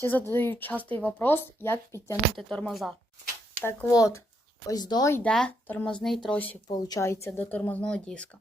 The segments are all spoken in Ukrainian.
Всі задають частий вопрос, як підтягнути тормоза. Так от, ось до йде тормозний тросик, виходить, до тормозного диска.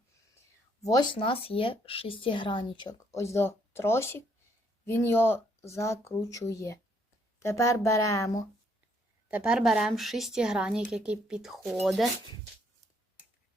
Ось у нас є шестигранничок. Ось до тросик, він його закручує. Тепер беремо. Тепер беремо шестигранник, який підходить,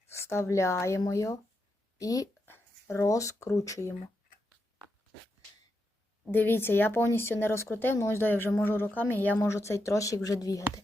вставляємо його і розкручуємо. Дивіться, я повністю не розкрутив, ну ось до я вже можу руками, я можу цей тросик вже двігати.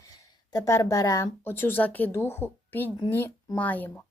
Тепер беремо оцю закидуху, піднімаємо.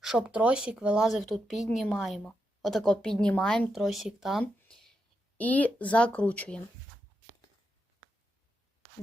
Щоб тросик вилазив тут, піднімаємо. Отако піднімаємо тросик там і закручуємо.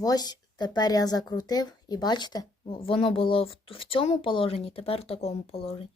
Ось тепер я закрутив, і бачите, воно було в, в цьому положенні, тепер в такому положенні.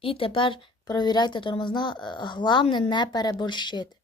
І тепер провіряйте тормозна. Е, Головне не переборщити.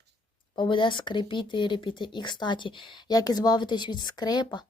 Бо буде скрипіти і репіти. І, кстати, як ізбавитись від скрипа,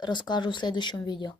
розкажу в слідчому відео.